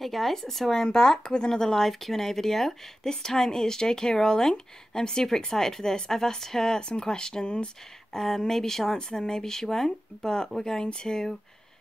Hey guys, so I am back with another live Q&A video. This time it is JK Rowling. I'm super excited for this. I've asked her some questions. Um, maybe she'll answer them, maybe she won't, but we're going to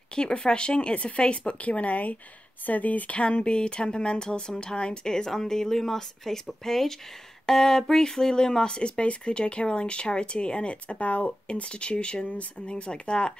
keep refreshing. It's a Facebook Q&A, so these can be temperamental sometimes. It is on the Lumos Facebook page. Uh, briefly, Lumos is basically JK Rowling's charity and it's about institutions and things like that.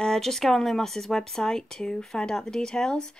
Uh, just go on Lumos's website to find out the details.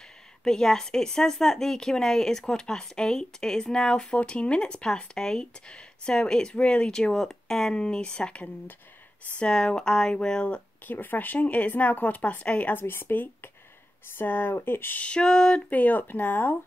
But yes, it says that the Q&A is quarter past eight. It is now 14 minutes past eight, so it's really due up any second. So I will keep refreshing. It is now quarter past eight as we speak. So it should be up now,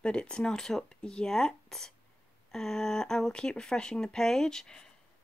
but it's not up yet. Uh, I will keep refreshing the page.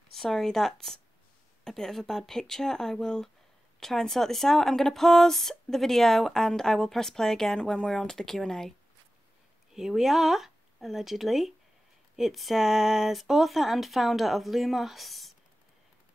Sorry, that's a bit of a bad picture. I will try and sort this out. I'm going to pause the video and I will press play again when we're on to the Q&A. Here we are, allegedly. It says, author and founder of Lumos,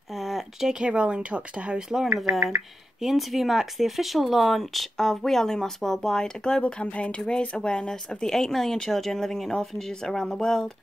uh, J.K. Rowling talks to host Lauren Laverne. The interview marks the official launch of We Are Lumos Worldwide, a global campaign to raise awareness of the 8 million children living in orphanages around the world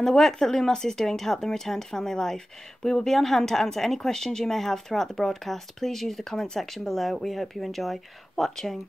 and the work that Lumos is doing to help them return to family life. We will be on hand to answer any questions you may have throughout the broadcast. Please use the comment section below. We hope you enjoy watching.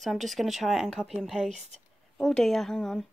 So I'm just going to try and copy and paste. Oh dear, hang on.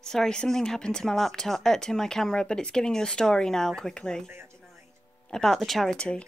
Sorry, something happened to my laptop, uh, to my camera, but it's giving you a story now quickly about the charity.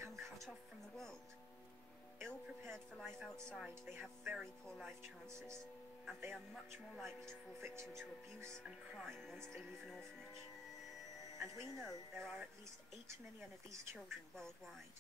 Million of these children worldwide.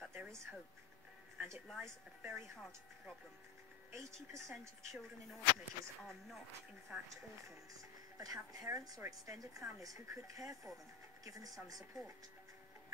But there is hope, and it lies at the very heart of the problem. 80% of children in orphanages are not, in fact, orphans, but have parents or extended families who could care for them, given some support.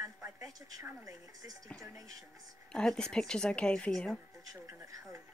And by better channeling existing donations, I hope this picture's okay for you. Children at home.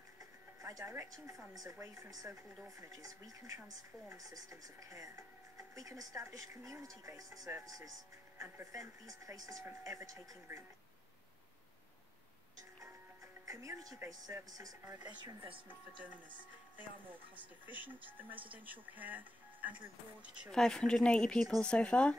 By directing funds away from so-called orphanages, we can transform systems of care. We can establish community-based services and prevent these places from ever taking root. Community-based services are a better investment for donors. They are more cost efficient than residential care and reward children. 580 people so far.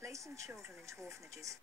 Placing children into orphanages.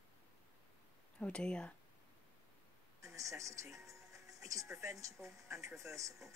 Oh dear. A necessity. It is preventable and reversible.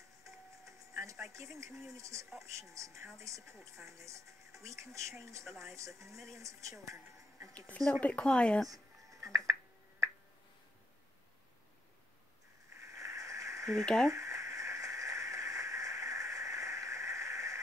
And by giving communities options in how they support families, we can change the lives of millions of children and give them a little bit quiet. Here we go.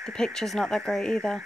The picture's not that great either.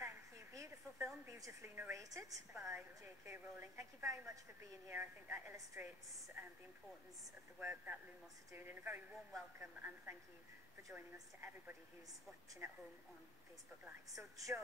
Thank you. Beautiful film, beautifully narrated by J.K. Rowling. Thank you very much for being here. I think that illustrates um, the importance of the work that Lumos are doing. And a very warm welcome and thank you for joining us to everybody who's watching at home on Facebook Live. So, Jo,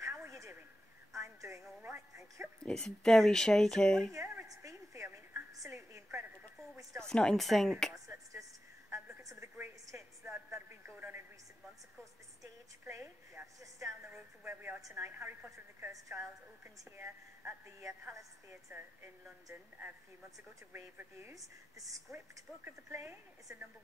how are you doing? I'm doing all right, thank you. It's very shaky. So year it's been for you. I mean, absolutely incredible. Before we start, it's not in sync. Us, let's just um, look at some of the greatest hits that, that have been going on in recent months. Of course, the stage play, yes. just down the road from where we are tonight. Harry Potter and the Cursed Child opened here at the uh, Palace Theatre in London a few months ago to rave reviews. The script book of the play is a number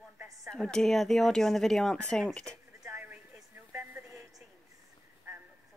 one bestseller. Oh dear, the audio and the video aren't synced. For the diary is November the 18th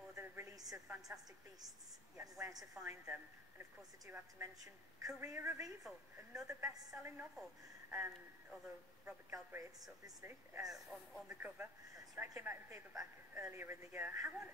for the release of Fantastic Beasts yes. and where to find them. And of course, I do have to mention Career of Evil, another best-selling novel. Um, although Robert Galbraith's obviously uh, on, on the cover. That's that came out in paperback earlier in the year. How on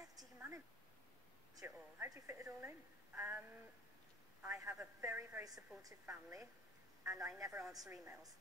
earth do you manage it all? How do you fit it all in? Um, I have a very, very supportive family, and I never answer emails.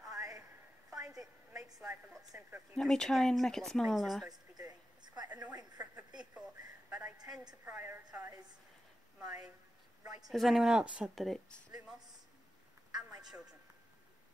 I find it makes life a lot simpler. Let me try and make it smaller quite annoying for other people, but I tend to prioritize my writing. Has anyone else said that it's Lumos and my children?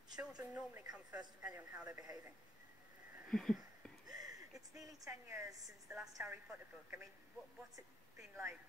Children normally come first, depending on how they're behaving. it's nearly ten years since the last Harry Potter book. I mean, what, what's it been like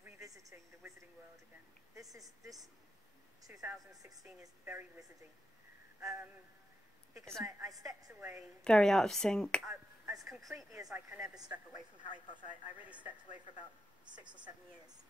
revisiting the Wizarding world again? This is this 2016 is very wizardy. Um, because I, I, stepped away. Very out of sync. Completely as I can ever step away from Harry Potter. I, I really stepped away for about six or seven years.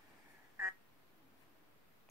And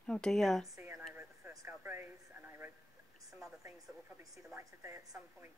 Oh dear. And I wrote the first Galbraith, and I wrote some other things that will probably see the light of day at some point.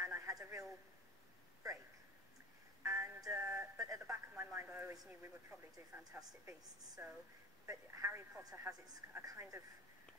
And I had a real break. And uh, but at the back of my mind, I always knew we would probably do Fantastic Beasts. So, but Harry Potter has its a kind of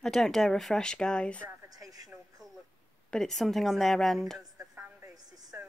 I don't dare refresh, guys, gravitational pull of but it's something on their end. because the fan base is so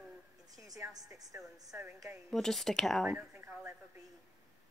enthusiastic still and so engaged. We'll just stick it out. I don't think I'll ever be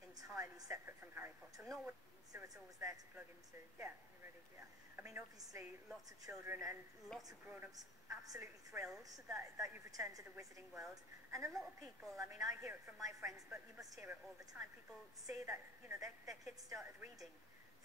entirely separate from Harry Potter, nor would So it's always there to plug into. yeah. You're ready, yeah. I mean, obviously, lots of children and lots of grown-ups absolutely thrilled that, that you've returned to the wizarding world. And a lot of people, I mean, I hear it from my friends, but you must hear it all the time. People say that, you know, their, their kids started reading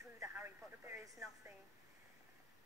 through the Harry Potter There books. nothing.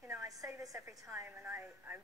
You know, I say this every time, and I, I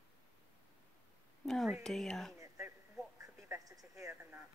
Oh really dear. mean it. That what could be better to hear than that?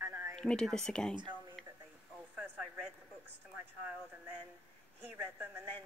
And I Let me do this again. Tell me that they. Oh, first I read the books to my child, and then he read them, and then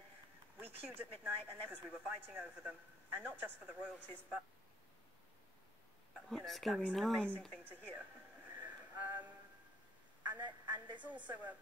we queued at midnight, and then because we were fighting over them, and not just for the royalties, but you know, What's going an on? amazing thing to hear. Um, and that, and there's also a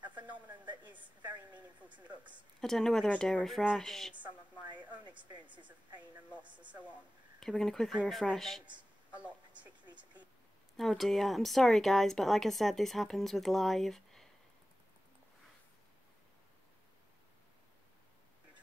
a phenomenon that is very meaningful to me. Books I don't know whether I dare refresh. some of my own experiences of pain and loss and so on. Okay, we're quickly I know they refresh. meant a lot, particularly to people. Oh dear. I'm sorry, guys, but like I said, this happens with live.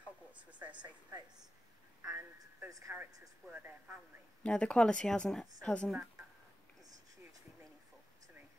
Hogwarts was their safe place, and those characters were their family. No, the quality hasn't So hasn't. that is hugely meaningful to me.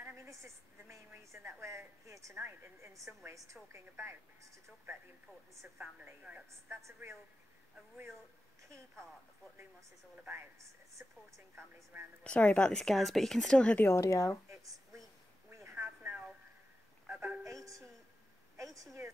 And I mean, this is the main reason that we're here tonight, in, in some ways, talking about to talk about the importance of family. Right. That's that's a real a real key part of what Lumos is all about, supporting families around the world. Sorry about this, guys, but you can still hear the audio. It's we we have now about 80, 80 years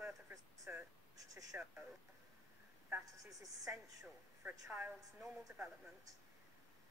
worth of research to show that it is essential for a child's normal development,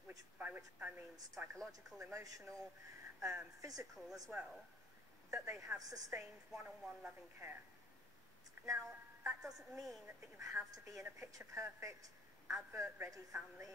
which by which I mean psychological, emotional, um, physical as well, that they have sustained one-on-one loving care. Now, that doesn't mean that you have to be in a picture perfect, advert ready family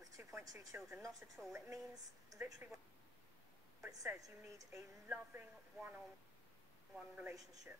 with 2.2 children. Not at all. It means literally what it says you need a loving one on one relationship.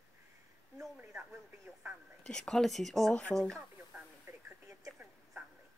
Normally, that will be your family. This quality's Sometimes awful. it can't be your family, but it could be a different family.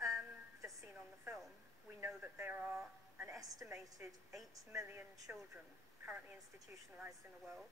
Um, just seen on the film, we know that there are an estimated 8 million children currently institutionalized in the world,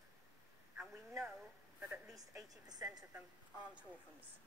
and we know that at least 80% of them aren't orphans.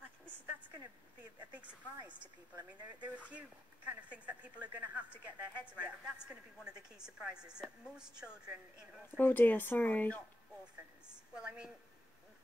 I think this is, that's going to be a, big surprise to people. I mean, there, there are a few kind of things that people are going to have to get their heads around. Yeah. But that's going to be one of the key surprises that most children in orphanages Oh dear, sorry. are not orphans. Well, I mean,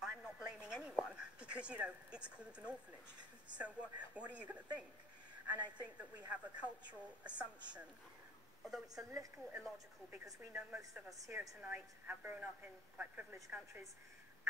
I'm not blaming anyone because, you know, it's called an orphanage. So what, what are you going to think? And I think that we have a cultural assumption, although it's a little illogical because we know most of us here tonight have grown up in quite privileged countries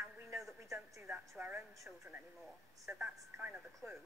and we know that we don't do that to our own children anymore. So that's kind of the clue.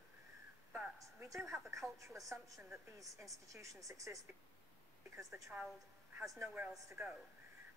But we do have a cultural assumption that these institutions exist because the child has nowhere else to go.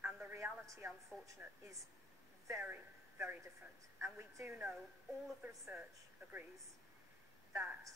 And the reality, unfortunate, is very, very different. And we do know, all of the research agrees, that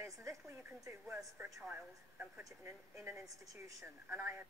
there's little you can do worse for a child than put it in an, in an institution. And I have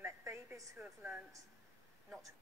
met babies who have learnt not to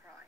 cry.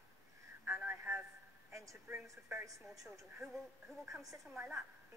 And I have entered rooms with very small children who will, who will come sit on my lap, be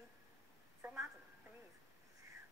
from Adam, from Eve.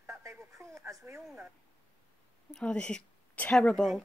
But they will crawl, as we all know, Oh, this is terrible.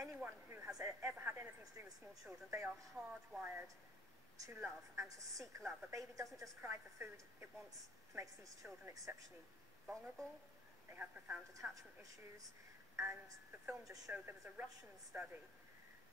anyone who has ever had anything to do with small children, they are hardwired to love and to seek love. A baby doesn't just cry for food, it wants, it makes these children exceptionally vulnerable. They have profound attachment issues. And the film just showed there was a Russian study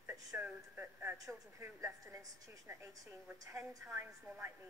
that showed that uh, children who left an institution at 18 were 10 times more likely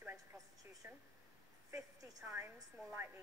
to enter prostitution, 50 times more likely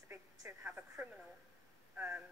to, be, to have a criminal um,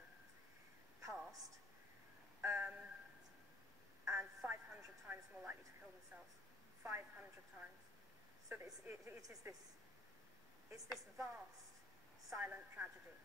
past, um, and 500 500 times. So it, it is this, it's this vast silent tragedy.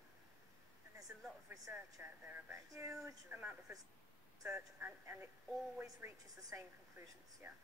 And there's a lot of research out there about Huge amount of research, and, and it always reaches the same conclusions, yeah.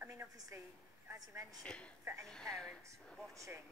I mean, obviously, as you mentioned, for any parent watching,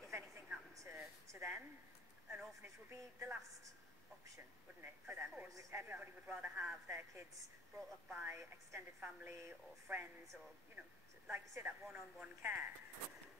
if anything happened to, to them, an orphanage will be the last option, wouldn't it, for Of them? course, Would- Everybody yeah. would rather have their kids brought up by extended family or friends or, you know, like you say, that one-on-one care.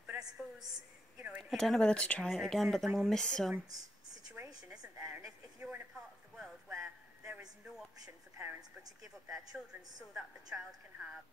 But I suppose, you know, in, I don't know whether to try it again, but then we'll miss some. Situation, isn't there? And if, if you're in a part of the world where there is no option for parents but to give up their children so that the child can have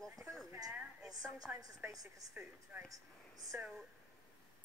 well, food is sometimes as basic as food, right? So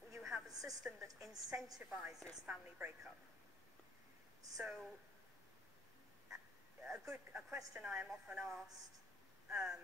you have a system that incentivizes family breakup. So a good a question I am often asked. Um,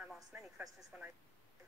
I'm asked many questions when I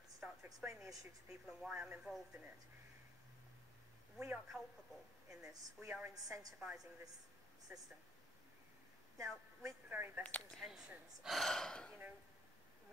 start to explain the issue to people and why I'm involved in it. We are culpable in this. We are incentivizing this system. Now, with very best intentions, you know,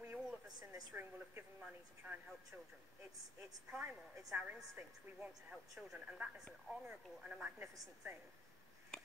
we all of us in this room will have given money to try and help children. It's, it's primal, it's our instinct. We want to help children, and that is an honourable and a magnificent thing.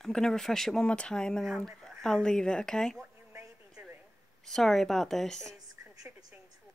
I'm going to refresh it one more time and then However, I'll leave it, okay? What you may be doing Sorry about this. Is contributing to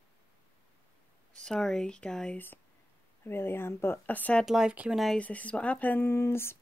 Sorry, guys. I really am. But I said live Q&As, this is what happens.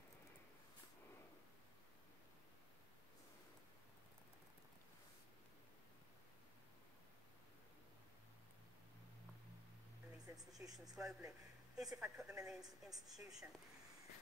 these globally is if I put them in the institution.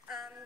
Um,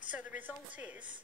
so the result is,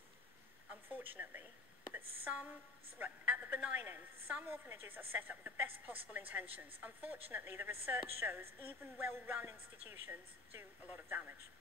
unfortunately, that some, right, at the benign end, some orphanages are set up with the best possible intentions. Unfortunately, the research shows even well-run institutions do a lot of damage.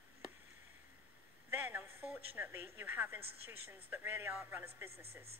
Then, unfortunately, you have institutions that really are run as businesses.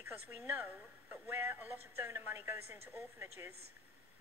Because we know that where a lot of donor money goes into orphanages,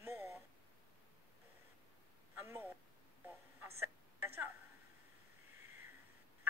more and more are set up.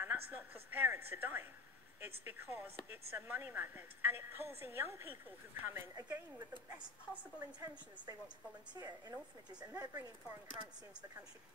And that's not because parents are dying. It's because it's a money magnet and it pulls in young people who come in, again, with the best possible intentions. They want to volunteer in orphanages and they're bringing foreign currency into the country.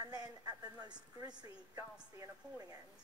And then at the most grisly, ghastly, and appalling end,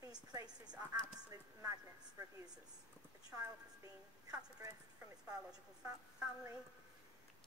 these places are absolute magnets for abusers. The child has been cut adrift from its biological fa family.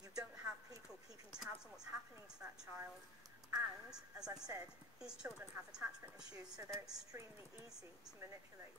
You don't have people keeping tabs on what's happening to that child. And, as I've said, these children have attachment issues, so they're extremely easy to manipulate.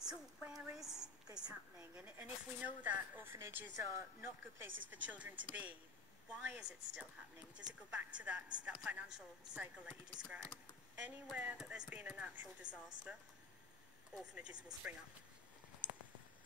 So where is this happening? And, and if we know that orphanages are not good places for children to be, why is it still happening? Does it go back to that, that financial cycle that you described? Anywhere that there's been a natural disaster, orphanages will spring up.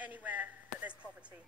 Anywhere that there's poverty,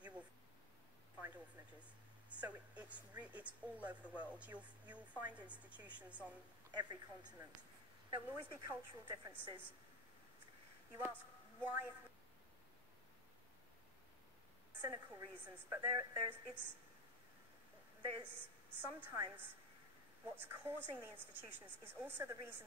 you will find orphanages. So it, it's, it's all over the world. You'll, you'll find institutions on every continent. There will always be cultural differences. You ask why, if cynical reasons, but there, there's, it's, there's sometimes what's causing the institutions is also the reason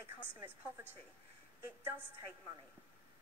they custom its poverty. It does take money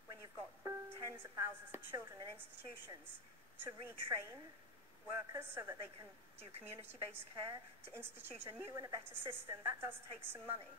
when you've got tens of thousands of children in institutions to retrain workers so that they can do community-based care, to institute a new and a better system, that does take some money.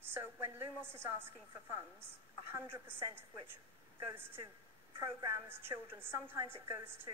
So when Lumos is asking for funds, 100% of which goes to programs, children, sometimes it goes to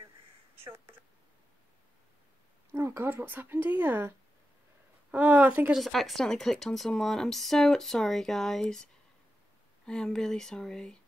children. Oh God, what's happened here? Oh, I think I just accidentally clicked on someone. I'm so sorry, guys. I am really sorry.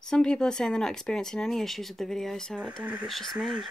Some people are saying they're not experiencing any issues with the video, so I don't know if it's just me.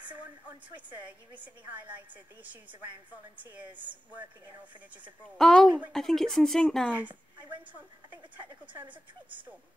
so on Twitter, you recently highlighted the issues around volunteers working in orphanages abroad. Oh, I think it's in sync now. Yes, I went on, I think the technical term is a tweet storm.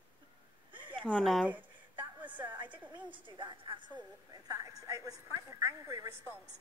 Yes, oh no. That was, uh, I didn't mean to do that at all, in fact. It was quite an angry response.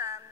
Um,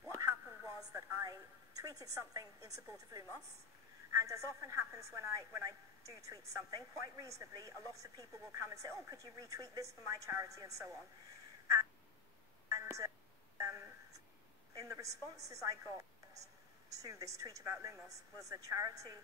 what happened was that I tweeted something in support of Lumos, and as often happens when I, when I do tweet something, quite reasonably, a lot of people will come and say, oh, could you retweet this for my charity, and so on. And and uh, um, in the responses I got to this tweet about Lumos was a charity,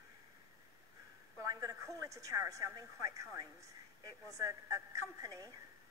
well, I'm going to call it a charity, I'm being quite kind. It was a, a company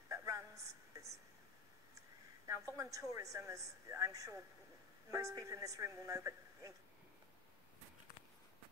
that runs this. Now, voluntourism, as I'm sure most people in this room will know, but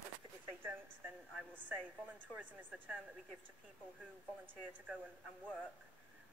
if, if they don't, then I will say voluntourism is the term that we give to people who volunteer to go and, and work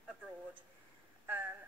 abroad. Um,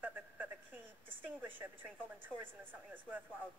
but the, but the key distinguisher between voluntourism and something that's worthwhile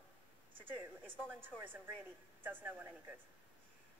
to do is voluntourism really does no one any good.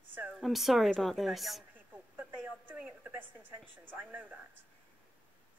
So I'm sorry about this. young people, but they are doing it with the best intentions. I know that.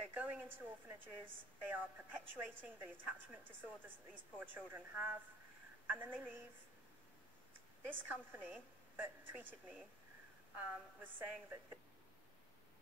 They're going into orphanages. They are perpetuating the attachment disorders that these poor children have, and then they leave. This company that tweeted me um, was saying that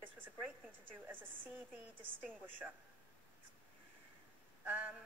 this was a great thing to do as a CV distinguisher. Um,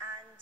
and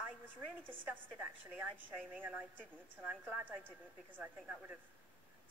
I was really disgusted actually. I'd shaming and I didn't, and I'm glad I didn't because I think that would have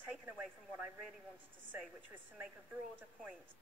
taken away from what I really wanted to say, which was to make a broader point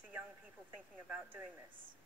to young people thinking about doing this.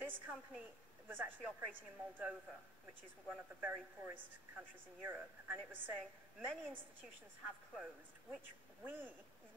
This company was actually operating in Moldova, which is one of the very poorest countries in Europe, and it was saying many institutions have closed, which we,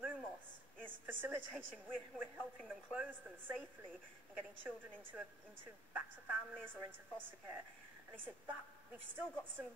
Lumos, is facilitating. We're, we're helping them close them safely and getting children into, a, into back to families or into foster care. And they said, but we've still got some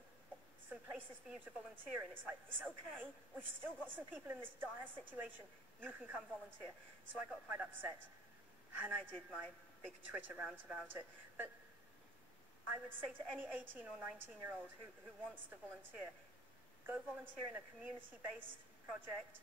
some places for you to volunteer in. It's like, it's okay. We've still got some people in this dire situation. You can come volunteer. So I got quite upset. And I did my big Twitter rant about it. But I would say to any 18 or 19 year old who, who wants to volunteer, go volunteer in a community based project,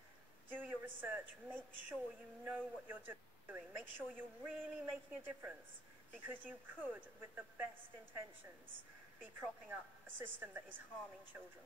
do your research, make sure you know what you're doing, make sure you're really making a difference because you could, with the best intentions, be propping up a system that is harming children.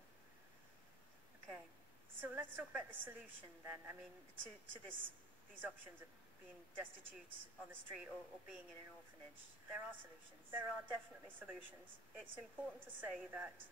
Okay. So let's talk about the solution then. I mean, to, to this, these options of being destitute on the street or, or being in an orphanage. There are solutions. There are definitely solutions. It's important to say that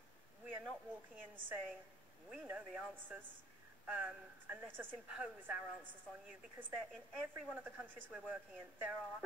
we are not walking in saying, we know the answers, um, and let us impose our answers on you, because in every one of the countries we're working in, there are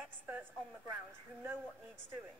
experts on the ground who know what needs doing,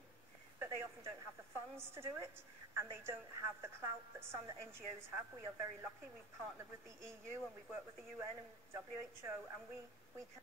but they often don't have the funds to do it, and they don't have the clout that some NGOs have. We are very lucky. We've partnered with the EU and we've worked with the UN and WHO, and we, we can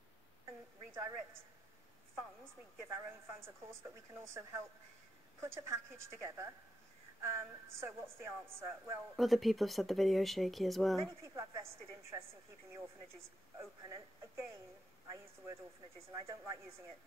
redirect funds. We give our own funds, of course, but we can also help put a package together. Um, so what's the answer? Well, Other people have said the video is shaky as well. Many people have vested interest in keeping the orphanages open, and again, I use the word orphanages, and I don't like using it.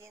The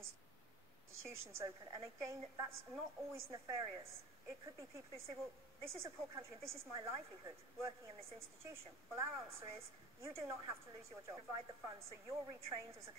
institutions open, and again, that's not always nefarious. It could be people who say, well, this is a poor country, and this is my livelihood, working in this institution. Well, our answer is, you do not have to lose your job. Provide the funds, so you're retrained as a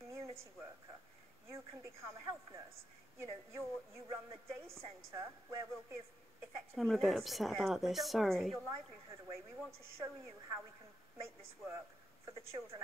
community worker. You can become a health nurse. You know, you're, you run the day centre where we'll give effective I'm a bit upset about this, don't want to sorry. your livelihood away. We want to show you how we can make this work for the children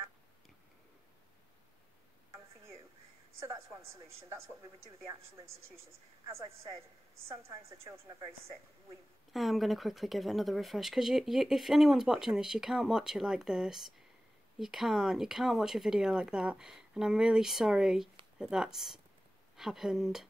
and for you. So that's one solution. That's what we would do with the actual institutions. As I've said, sometimes the children are very sick. We I'm going to quickly give it another refresh because you, you, if anyone's watching this, you can't watch it like this. You can't. You can't watch a video like that. And I'm really sorry that that's happened.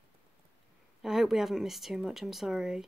I hope we haven't missed too much. I'm sorry.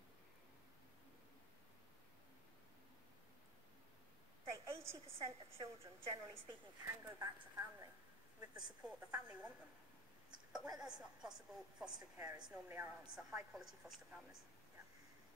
say 80% of children, generally speaking, can go back to family with the support the family want them. But where that's not possible, foster care is normally our answer. High quality foster families. Yeah.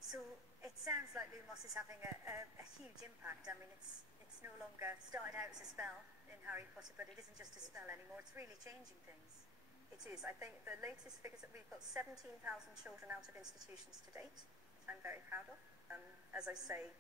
So it sounds like Lumos is having a, a, a huge impact. I mean, it's it's no longer started out as a spell in Harry Potter, but it isn't just a spell anymore. It's really changing things. It is. I think the latest figures that we've got 17,000 children out of institutions to date, which I'm very proud of. Um, as I say,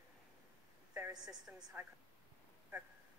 various systems, high,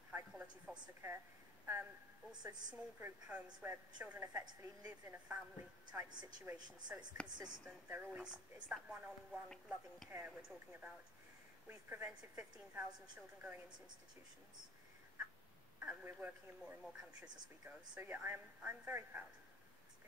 high quality foster care. Um, also small group homes where children effectively live in a family type situation. So it's consistent. They're always, it's that one-on-one loving care we're talking about. We've prevented 15,000 children going into institutions. And we're working in more and more countries as we go. So yeah, I am, I'm very proud.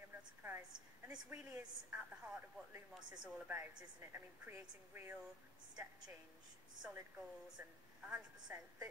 I'm not surprised. And this really is at the heart of what Lumos is all about, isn't it? I mean, creating real step change, solid goals, and 100%. The,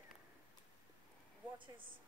what is,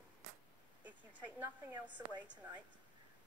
if you take nothing else away tonight,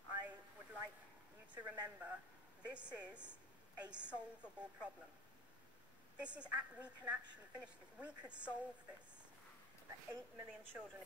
I would like you to remember this is a solvable problem. This is, act, we can actually finish this. We could solve this. The 8 million children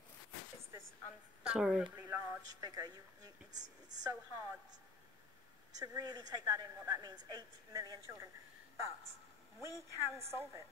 is this unfathomably large figure. You, you, it's, it's so hard to really take that in, what that means 8 million children. But we can solve it.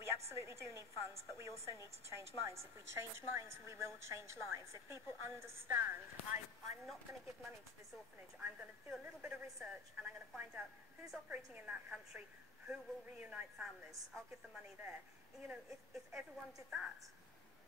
We absolutely do need funds, but we also need to change minds. If we change minds, we will change lives. If people understand, I, I'm not going to give money to this orphanage. I'm going to do a little bit of research and I'm going to find out who's operating in that country, who will reunite families. I'll give the money there. You know, if, if everyone did that,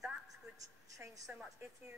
that would change so much. If you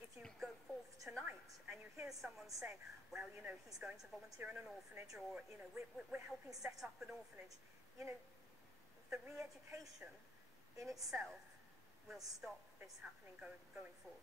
if you go forth tonight and you hear someone saying, well, you know, he's going to volunteer in an orphanage or, you know, we're, we're helping set up an orphanage, you know, the re-education in itself will stop this happening going, going forward.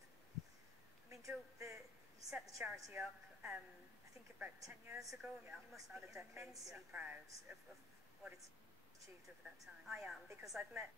I mean, Jo, the, you set the charity up, um, I think about 10 years ago. Yeah, you must be a decade, immensely yeah. proud of, of what it's achieved over that time. I am because I've met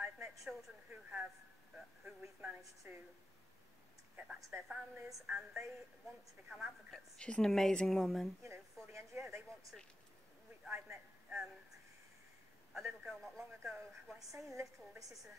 I've met children who have uh, who we've managed to get back to their families and they want to become advocates. She's an amazing woman. You know, for the NGO, they want to. We, I've met um, a little girl not long ago. When I say little, this is a.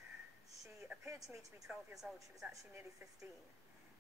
She appeared to me to be 12 years old. She was actually nearly 15.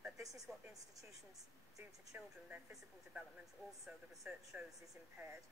But this is what institutions do to children. Their physical development also, the research shows, is impaired.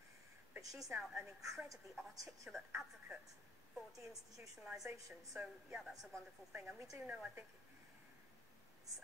But she's now an incredibly articulate advocate for deinstitutionalisation. So, yeah, that's a wonderful thing. And we do know, I think,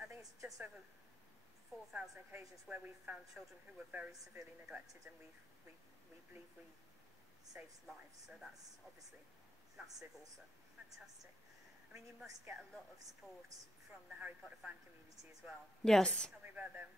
I think it's just over 4,000 occasions where we've found children who were very severely neglected and we we, we believe we saved lives. So that's obviously massive also. Fantastic. I mean, you must get a lot of support from the Harry Potter fan community as well. Yes. Tell me about them.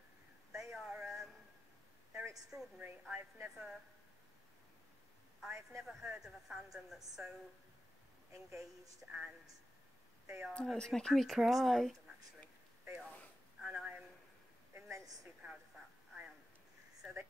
They are um, they're extraordinary. I've never I've never heard of a fandom that's so engaged and they are. Oh, it's real making me cry. fandom, actually, they are, and I'm immensely proud of that. I am. So they,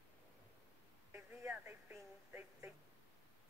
they've, yeah, they've been they've, they've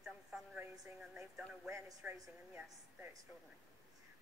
done fundraising and they've done awareness raising, and yes, they're extraordinary.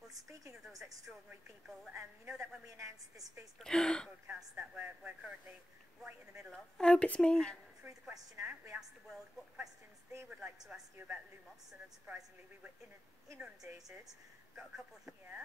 Well, speaking of those extraordinary people, um, you know that when we announced this Facebook broadcast that we're, we're currently right in the middle of, I hope it's me. um, through the question out, we asked the world what questions they would like to ask you about Lumos, and unsurprisingly, we were in- inundated. Got a couple here.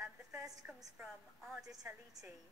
Um, the first comes from Ardit Aliti.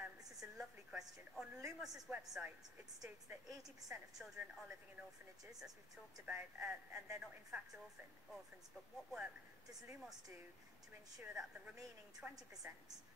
Um, this is a lovely question. On Lumos's website, it states that 80% of children are living in orphanages, as we've talked about, uh, and they're not in fact orphan, orphans. But what work does Lumos do to ensure that the remaining 20%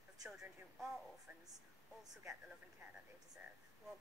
of children who are orphans also get the love and care that they deserve? Well,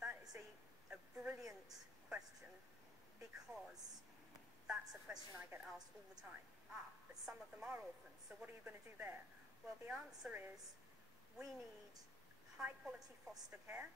that is a, a brilliant question because that's a question I get asked all the time. Ah, but some of them are orphans, so what are you going to do there? Well, the answer is we need high quality foster care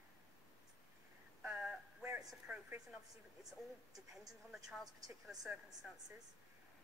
uh, where it's appropriate, and obviously it's all dependent on the child's particular circumstances.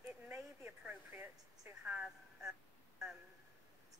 It may be appropriate to have uh, um,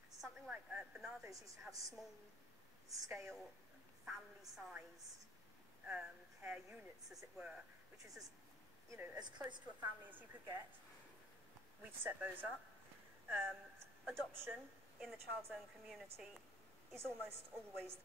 something like uh, Barnardo's used to have small scale, family sized um, care units, as it were, which is as you know as close to a family as you could get. We've set those up. Um, adoption in the child's own community is almost always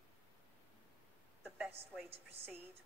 the best way to proceed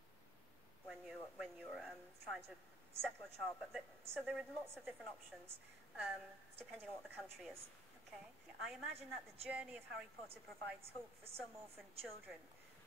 when you're when you're um, trying to settle a child. But the, so there are lots of different options um, depending on what the country is. Okay. I imagine that the journey of Harry Potter provides hope for some orphan children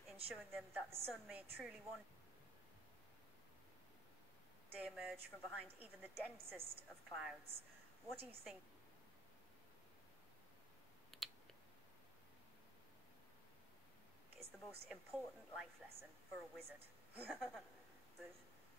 in showing them that the sun may truly one day emerge from behind even the densest of clouds. What do you think? The most important life lesson for a wizard?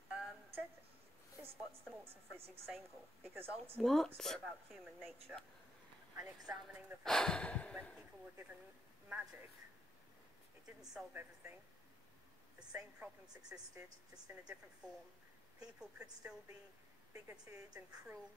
Um, is what's the most for its example because ultimately What? books were about human nature and examining the fact that when people were given magic, it didn't solve everything. The same problems existed, just in a different form. People could still be bigoted and cruel.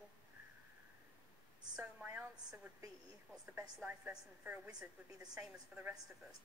So my answer would be, what's the best life lesson for a wizard would be the same as for the rest of us,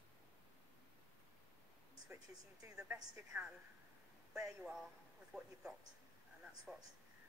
which is you do the best you can where you are with what you've got, and that's what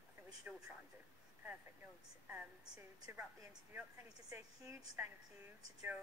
I think we should all try and do. Perfect note um, to, to wrap the interview up. Thank you to say a huge thank you to Jo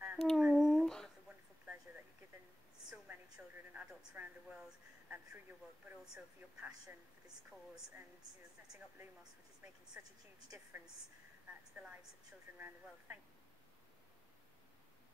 um, and for all of the wonderful pleasure that you've given so many children and adults around the world um, through your work, but also for your passion for this cause and you know, setting up Lumos, which is making such a huge difference uh, to the lives of children around the world. Thank you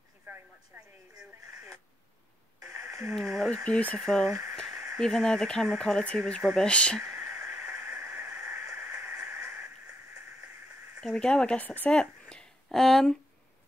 Thank you very much Thank indeed. you. Thank you. Mm, that was beautiful, even though the camera quality was rubbish. there we go. I guess that's it. Um,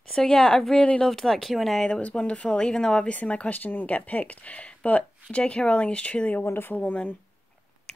so yeah, I really loved that Q and A. That was wonderful. Even though obviously my question didn't get picked, but J.K. Rowling is truly a wonderful woman.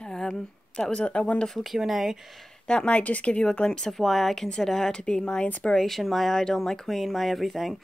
Um, that was a, a wonderful Q and A. That might just give you a glimpse of why I consider her to be my inspiration, my idol, my queen, my everything.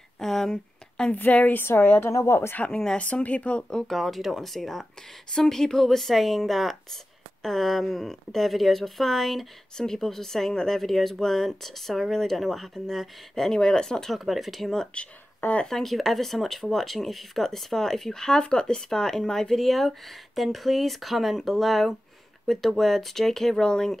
Um, I'm very sorry. I don't know what was happening there. Some people, oh god, you don't want to see that. Some people were saying that um, their videos were fine. Some people were saying that their videos weren't. So I really don't know what happened there. But anyway, let's not talk about it for too much. Uh, thank you ever so much for watching. If you've got this far, if you have got this far in my video, then please comment below with the words J.K. Rowling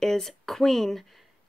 is queen.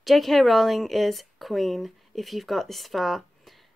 J.K. Rowling is queen. If you've got this far.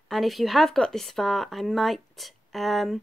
And if you have got this far, I might um,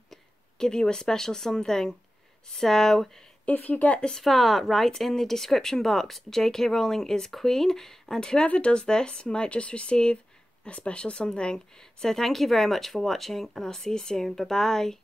give you a special something. So, if you get this far, write in the description box J.K. Rowling is Queen, and whoever does this might just receive a special something. So, thank you very much for watching, and I'll see you soon. Bye bye.